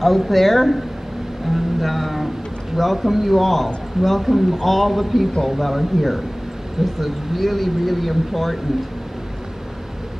out there and uh, welcome you all. Welcome all the people that are here. This is really, really important.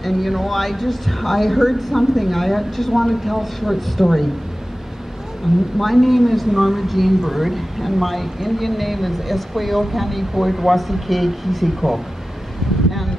And you know, I just, I heard something. I just want to tell a short story. Um, my name is Norma Jean Bird, and my Indian name is Esquio Kanipo Dwasike Kisiko. And,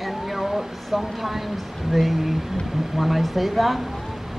and you know, sometimes they, when I say that,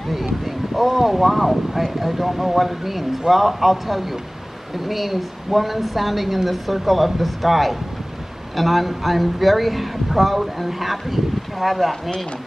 they think, oh wow, I, I don't know what it means. Well, I'll tell you. It means woman standing in the circle of the sky. And I'm, I'm very proud and happy to have that name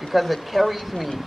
because it carries me.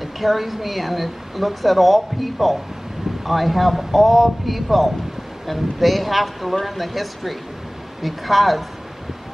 It carries me and it looks at all people. I have all people and they have to learn the history because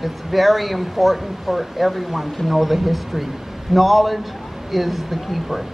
it's very important for everyone to know the history. Knowledge is the keeper.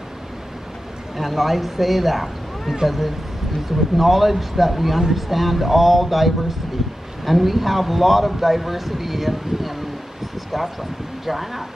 And I say that because it's, it's with knowledge that we understand all diversity. And we have a lot of diversity in, in Saskatchewan, Regina.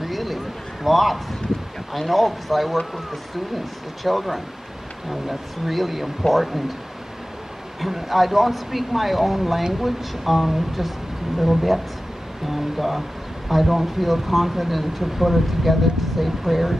Really, lots. I know because I work with the students, the children, and that's really important. I don't speak my own language, um, just a little bit, and uh, I don't feel confident to put it together to say prayer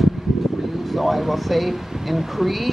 for you, so I will say in Cree,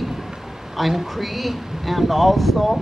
I'm Cree, and also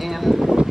in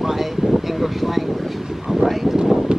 my English language, all right?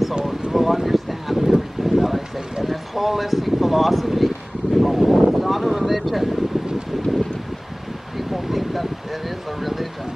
So you will understand everything that I say. And this holistic philosophy, you know, it's not a religion. People think that it is a religion.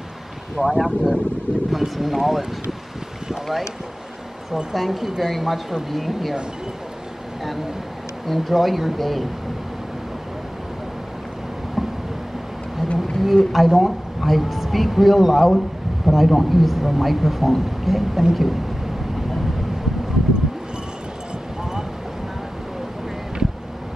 So I have to give them some knowledge, all right? So thank you very much for being here and enjoy your day. I don't, I don't, I speak real loud, but I don't use the microphone, okay? Thank you.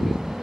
you.